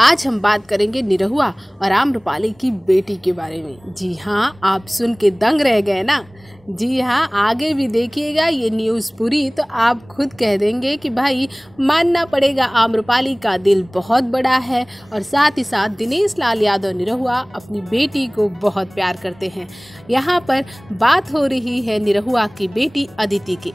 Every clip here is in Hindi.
आज हम बात करेंगे निरहुआ और आम्रपाली की बेटी के बारे में। जी हाँ आप सुन के दंग रह गए ना? जी हाँ आगे भी देखिएगा ये न्यूज़ पूरी तो आप खुद कह देंगे कि भाई, मानना पड़ेगा आम्रपाली का दिल बहुत बड़ा है और साथ ही साथ दिनेश लाल यादव निरहुआ अपनी बेटी को बहुत प्यार करते हैं। यहाँ पर बात हो रही है निरहुआ की बेटी अदिति की,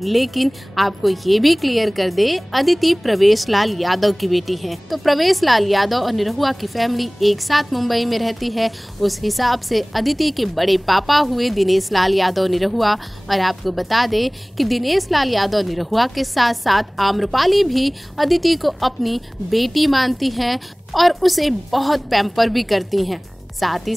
लेकिन आपको ये भी क्लियर कर दे, अदिति प्रवेश लाल यादव की बेटी है। तो प्रवेश लाल यादव और निरहुआ की फैमिली एक साथ मुंबई में रहती है। उस हिसाब से अदिति के बड़े पापा हुए दिनेश लाल यादव निरहुआ। और आपको बता दें कि दिनेश लाल यादव निरहुआ के साथ साथ आम्रपाली भी अदिति को अपनी बेटी मानती हैं और उसे बहुत पैम्पर भी करती हैं। साथ ही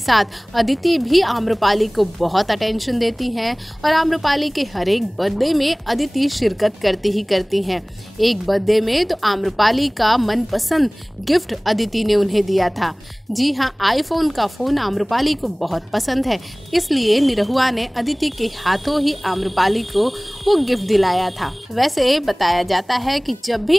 साथ अदिति भी आम्रपाली को बहुत अटेंशन देती हैं और आम्रपाली के हर एक बर्थडे में अदिति शिरकत करती ही करती हैं। एक बर्थडे में तो आम्रपाली का मनपसंद गिफ्ट अदिति ने उन्हें दिया था। जी हाँ आईफोन का फ़ोन आम्रपाली को बहुत पसंद है। इसलिए निरहुआ ने अदिति के हाथों ही आम्रपाली को वो गिफ्ट दिलाया था। वैसे बताया जाता है कि जब भी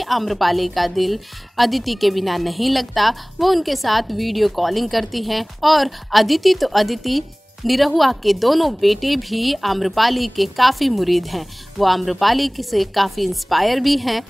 आम्रपाली का दिल अदिति के बिना नहीं लगता, वो उनके साथ वीडियो कॉलिंग करती हैं और अदिति तो अदिति, निरहुआ के दोनों बेटे भी आम्रपाली के काफ़ी मुरीद हैं। वो आम्रपाली से काफ़ी इंस्पायर भी हैं।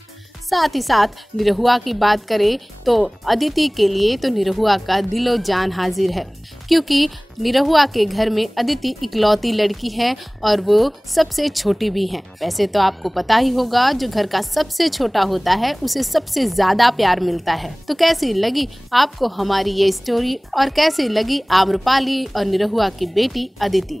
साथ ही साथ निरहुआ की बात करें तो अदिति के लिए तो निरहुआ का दिलो जान हाजिर है। क्योंकि निरहुआ के घर में अदिति इकलौती लड़की है और वो सबसे छोटी भी हैं। वैसे तो आपको पता ही होगा, जो घर का सबसे छोटा होता है, उसे सबसे ज़्यादा प्यार मिलता है। तो कैसी लगी आपको हमारी ये स्टोरी और कैसी लगी आम्रपाली और निरहुआ की बेटी अदिति?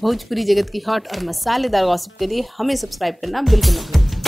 भोजपुरी जगत की हॉट और मसालेदार गॉसिप के लिए हमें सब्सक्राइब करना बिल्कुल न भूलें।